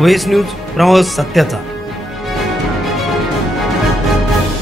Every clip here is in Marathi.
ओएस न्यूज प्रवास सत्याचा.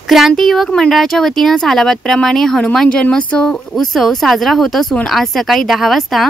क्रांती युवक मंडळाच्या वतीनं सालाबादप्रमाणे हनुमान जन्मोत्सव उत्सव साजरा होत असून आज सकाळी दहा वाजता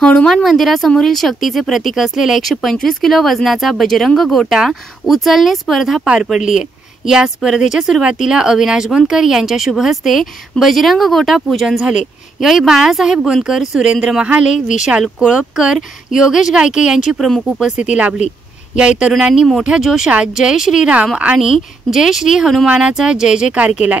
हनुमान मंदिरासमोरील शक्तीचे प्रतीक असलेला एकशे पंचवीस किलो वजनाचा बजरंग गोटा उचलणे स्पर्धा पार पडली आहे या स्पर्धेच्या सुरुवातीला अविनाश गोंदकर यांच्या शुभहस्ते बजरंग गोटा पूजन झाले. यावेळी बाळासाहेब गोंदकर सुरेंद्र महाले विशाल कोळपकर योगेश गायके यांची प्रमुख उपस्थिती लाभली. याही तरुणांनी मोठ्या जोशात जय श्रीराम आणि जय श्री हनुमानाचा जय जयकार केलाय.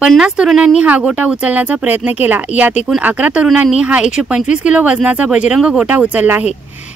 पन्नास तरुणांनी हा गोटा उचलण्याचा प्रयत्न केला. यात एकूण अकरा तरुणांनी हा एकशे पंचवीस किलो वजनाचा बजरंग गोटा उचलला आहे.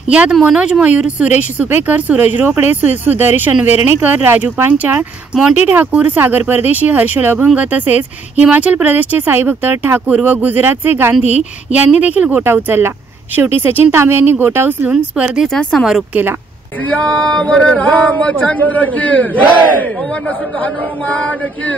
यात मनोज मयूर सुरेश सुपेकर सूरज रोकडे सु- सुदर्शन वेर्णेकर राजू पांचाळ मॉन्टी ठाकूर सागर परदेशी हर्षल अभंग तसेच हिमाचल प्रदेशचे साईभक्त ठाकूर व गुजरातचे गांधी यांनी देखील गोटा उचलला. शेवटी सचिन तांबे यांनी गोटा उचलून स्पर्धेचा समारोप केला. सियावर रामचंद्र की जय पवन सुत हनुमान की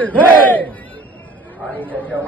आणि त्याच्या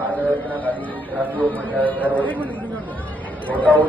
स्वतः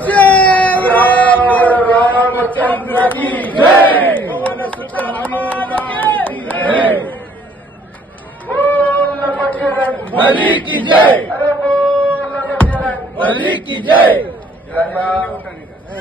सियावर रामचंद्र की जय! पवन सुत हनुमान की की जय! बली की जय!